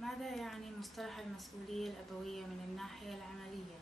ماذا يعني مصطلح المسؤولية الأبوية من الناحية العملية؟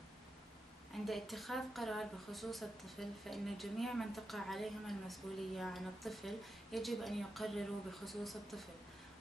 عند اتخاذ قرار بخصوص الطفل فإن جميع من تقع عليهم المسؤولية عن الطفل يجب أن يقرروا بخصوص الطفل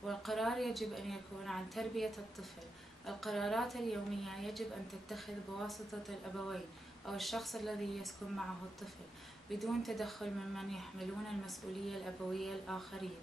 والقرار يجب أن يكون عن تربية الطفل القرارات اليومية يجب أن تتخذ بواسطة الأبوين أو الشخص الذي يسكن معه الطفل بدون تدخل ممن يحملون المسؤولية الأبوية الآخرين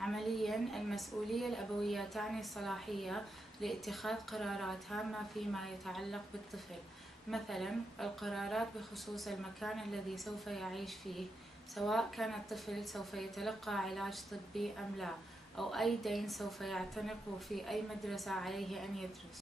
عمليا المسؤولية الأبوية تعني الصلاحية لاتخاذ قرارات هامة فيما يتعلق بالطفل. مثلا القرارات بخصوص المكان الذي سوف يعيش فيه سواء كان الطفل سوف يتلقى علاج طبي أم لا أو أي دين سوف يعتنقه في أي مدرسة عليه أن يدرس.